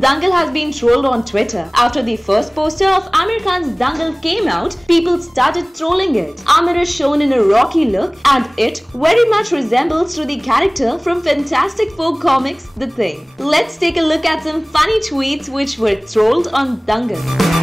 been trolled on Twitter. After the first poster of Aamir Khan's Dangal came out, people started trolling it. Aamir is shown in a rocky look and it very much resembles to the character from Fantastic Four comics, The Thing. Let's take a look at some funny tweets which were trolled on Dangal.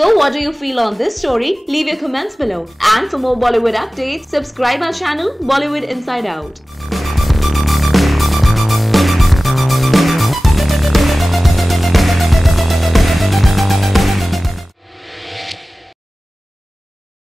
So what do you feel on this story? Leave your comments below. And for more Bollywood updates, subscribe our channel Bollywood Inside Out.